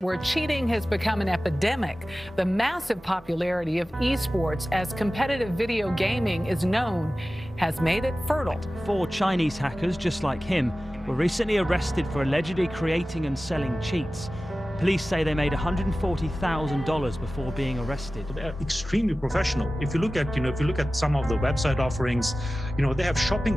where cheating has become an epidemic. The massive popularity of esports as competitive video gaming is known has made it fertile. Four Chinese hackers just like him were recently arrested for allegedly creating and selling cheats. Police say they made $140,000 before being arrested. They're extremely professional. If you look at, you know, if you look at some of the website offerings, you know, they have shopping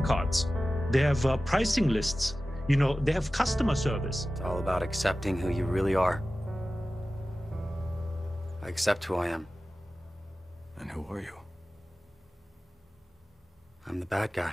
carts, they have uh, pricing lists, you know, they have customer service. It's all about accepting who you really are. Accept who I am. And who are you? I'm the bad guy.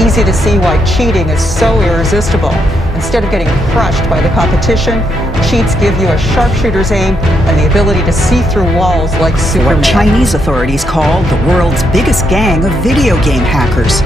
Easy to see why cheating is so irresistible. Instead of getting crushed by the competition, cheats give you a sharpshooter's aim and the ability to see through walls like Superman. What Chinese authorities call the world's biggest gang of video game hackers.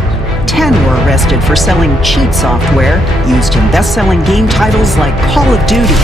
Ten were arrested for selling cheat software used in best-selling game titles like Call of Duty,